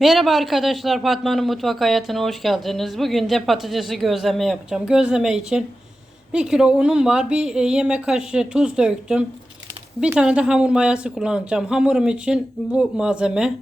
Merhaba arkadaşlar Fatma'nın mutfak hayatına hoş geldiniz. Bugün de patatesi gözleme yapacağım. Gözleme için 1 kilo unum var. Bir e, yemek kaşığı tuz döktüm. Bir tane de hamur mayası kullanacağım. Hamurum için bu malzeme.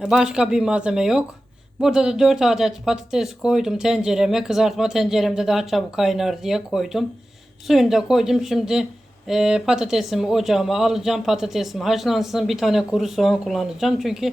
E, Başka bir malzeme yok. Burada da 4 adet patates koydum tencereme. Kızartma tenceremde daha çabuk kaynar diye koydum. Suyunu da koydum. Şimdi e, patatesimi ocağıma alacağım. Patatesim haşlansın. Bir tane kuru soğan kullanacağım. Çünkü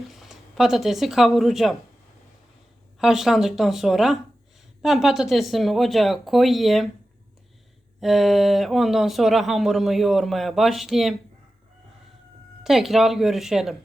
patatesi kavuracağım. Haşlandıktan sonra. Ben patatesimi ocağa koyayım. Ee, ondan sonra hamurumu yoğurmaya başlayayım. Tekrar görüşelim.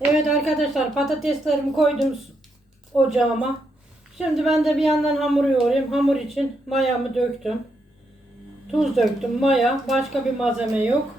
Evet arkadaşlar patateslerimi koydum ocağıma. Şimdi ben de bir yandan hamuru yoğurayım. Hamur için mayamı döktüm. Tuz döktüm, maya, başka bir malzeme yok.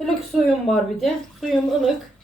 Ilık suyum var bir de. Suyum ılık.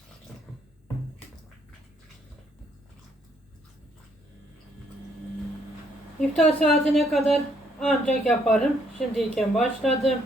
İftar saatine kadar ancak yaparım. Şimdiyken başladım.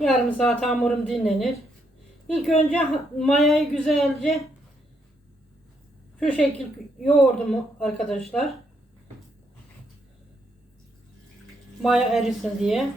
Yarım saat hamurum dinlenir. İlk önce mayayı güzelce şu şekil yoğurdum arkadaşlar. Maya erisin diye.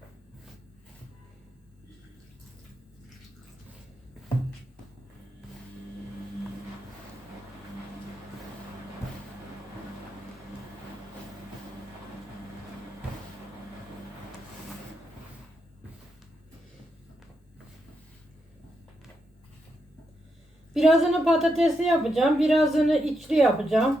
Birazını patatesli yapacağım. Birazını içli yapacağım.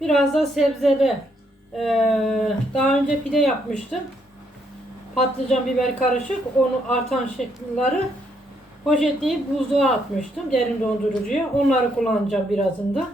Biraz da sebzeli. Ee, daha önce pide yapmıştım. Patlıcan biber karışık. Onu artan şekilleri poşetleyip buzluğa atmıştım. Derin dondurucuya. Onları kullanacağım birazında.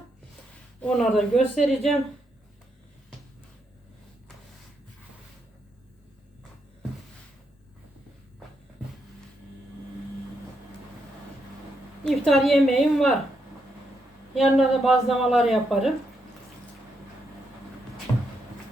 Onları da göstereceğim. İftar yemeğim var. Yanına da bazlamalar yaparım.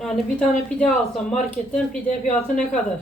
Yani bir tane pide alsam marketten pide fiyatı ne kadar?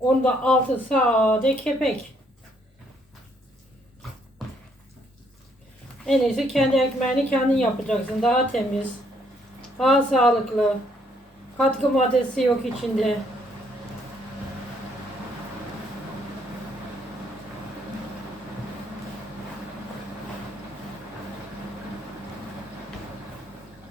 Onda altı sade kepek. En iyisi kendi ekmeğini kendin yapacaksın. Daha temiz. Daha sağlıklı. Katkı maddesi yok içinde.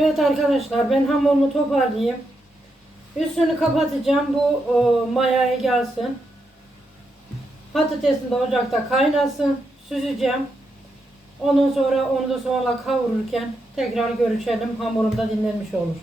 Evet arkadaşlar ben hamurumu toparlayayım. Üstünü kapatacağım bu o, mayaya gelsin. Patatesin de ocakta kaynasın. Süzeceğim. Ondan sonra onu da sonra kavururken tekrar görüşelim. Hamurum da dinlenmiş olur.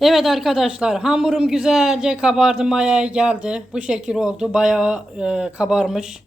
Evet arkadaşlar hamurum güzelce kabardı mayaya geldi. Bu şekil oldu. Bayağı e, kabarmış.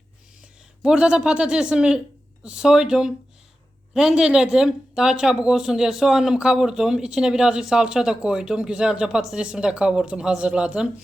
Burada da patatesimi soydum. Rendeledim. Daha çabuk olsun diye soğanımı kavurdum. İçine birazcık salça da koydum. Güzelce patatesimi de kavurdum, hazırladım.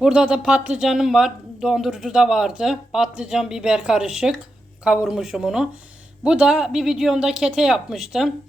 Burada da patlıcanım var. Dondurucuda vardı. Patlıcan biber karışık. Kavurmuşum onu. Bu da bir videomda kete yapmıştım.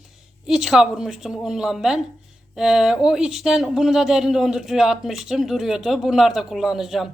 İç kavurmuştum unla ben. Ee, o içten bunu da derin dondurucuya atmıştım. Duruyordu. Bunlar da kullanacağım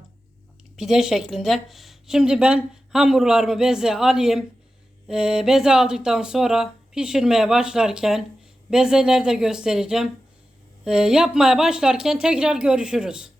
pide şeklinde. Şimdi ben hamurlarımı beze alayım e, beze aldıktan sonra pişirmeye başlarken bezeleri de göstereceğim. E, yapmaya başlarken tekrar görüşürüz.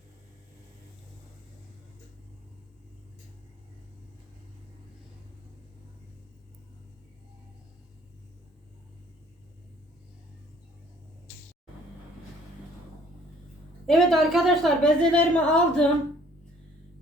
Evet arkadaşlar bezelerimi aldım.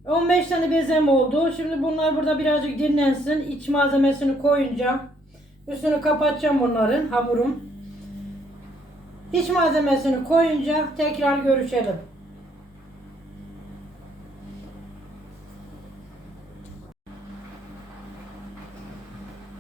15 tane bezem oldu. Şimdi bunlar burada birazcık dinlensin. İç malzemesini koyunca üstünü kapatacağım bunların hamurum. İç malzemesini koyunca tekrar görüşelim.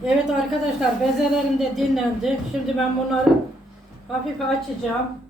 Evet arkadaşlar bezelerim de dinlendi. Şimdi ben bunları hafif açacağım.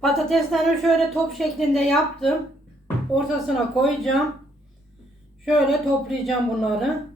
Patateslerimi şöyle top şeklinde yaptım. Ortasına koyacağım. Şöyle toplayacağım bunları.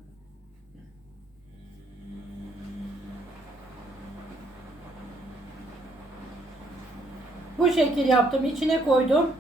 Bu şekil yaptım. İçine koydum.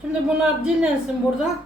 Şimdi bunlar dinlensin burada.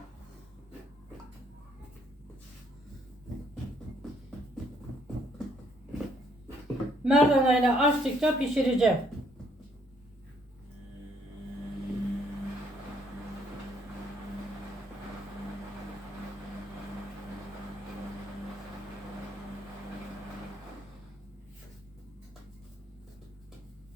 Merdana ile açtıkça pişireceğim.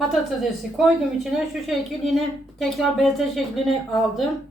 Patatesi koydum içine şu şekil yine tekrar beze şeklini aldım.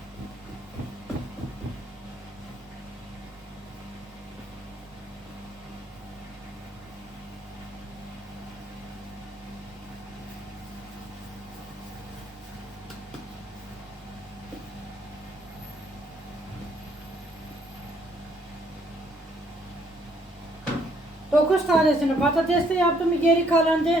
Dokuz tanesini patatesle yaptım. Geri kalan da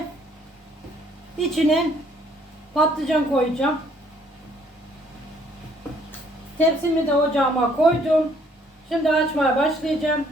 içine patlıcan koyacağım. Tepsimi de ocağıma koydum. Şimdi açmaya başlayacağım.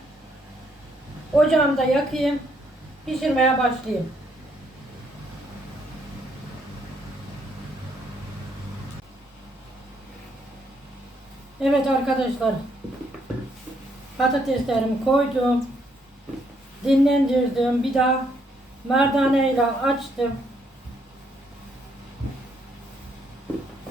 Ocağımı da yakayım. Pişirmeye başlayayım. Evet arkadaşlar. Patateslerimi koydum. Dinlendirdim. Bir daha merdane ile açtım.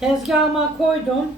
Tezgahıma koydum.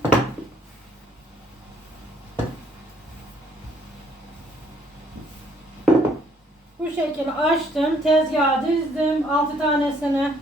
Bu şekilde açtım. Tezgaha dizdim. 6 tanesini.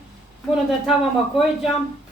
Bunu da tavama koyacağım.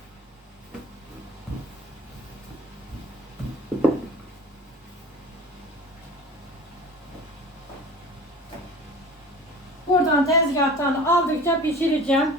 Tezgahtan aldıkça pişireceğim.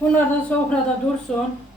Bunlar da sofrada dursun.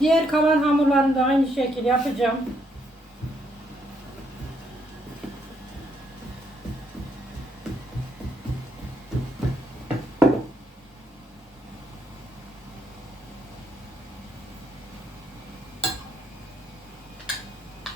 Diğer kalan hamurlarını da aynı şekilde yapacağım.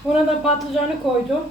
Buna da patlıcanı koydum.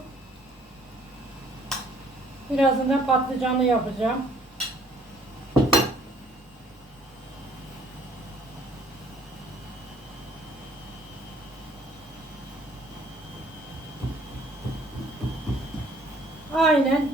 Birazdan da patlıcanı yapacağım.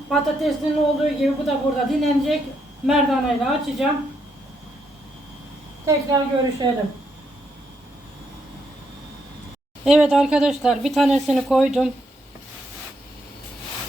Aynen patatesinin olduğu gibi bu da burada dinlenecek. Merdaneyle açacağım. Tekrar görüşelim. Evet arkadaşlar bir tanesini koydum.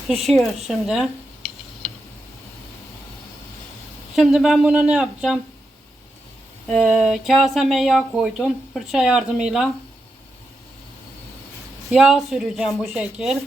Pişiyor şimdi. Şimdi ben buna ne yapacağım? Ee, kaseme yağ koydum. Fırça yardımıyla. Yağ süreceğim bu şekil.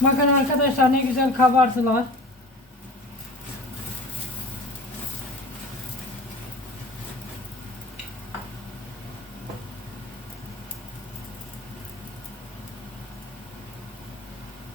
Bakın arkadaşlar ne güzel kabardılar.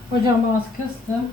Hocam az kıstım.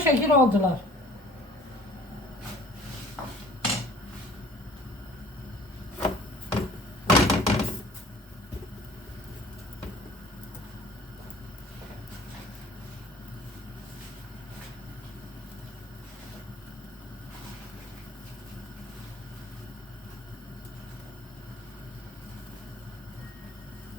Şekil oldular.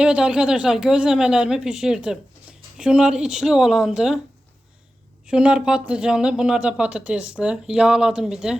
Evet arkadaşlar gözlemelerimi pişirdim. Şunlar içli olandı. Şunlar patlıcanlı, bunlar da patatesli. Yağladım bir de.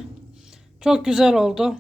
Çok güzel oldu.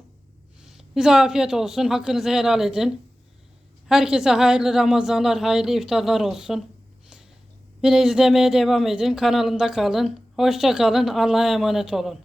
Bize afiyet olsun. Hakkınızı helal edin. Herkese hayırlı Ramazanlar, hayırlı iftarlar olsun. Beni izlemeye devam edin. Kanalımda kalın. Hoşça kalın. Allah'a emanet olun.